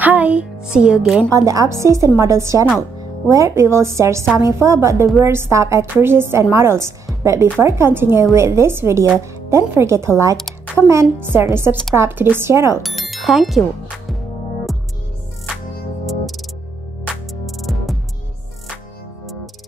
Hi, see you again on the Obsession Models channel, where we will share some info about the world's top actresses and models. But before continuing with this video, don't forget to like, comment, share, and subscribe to this channel. Thank you.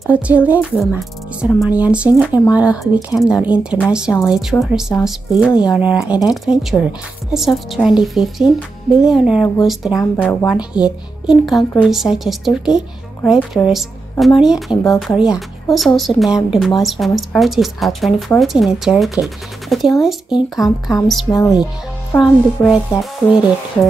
Otilia Brumă Romanian singer and model who became known internationally through her songs Billionaire and Adventure. As of 2015, Billionaire was the number one hit in countries such as Turkey, Cyprus, Romania, and Bulgaria. He was also named the most famous artist of 2014 in Turkey. Otilia's income comes mainly from the bread that created her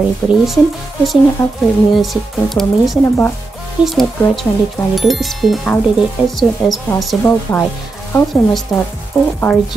reputation. The singer offered music information about his net growth 2022 is being updated as soon as possible by allfamous.org.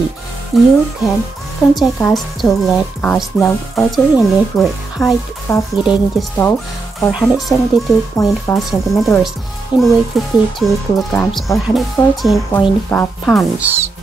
You can contact us to let us know Otilia network height profiting just tall or 172.5 centimeters and weight 52 kilograms or 114.5 pounds.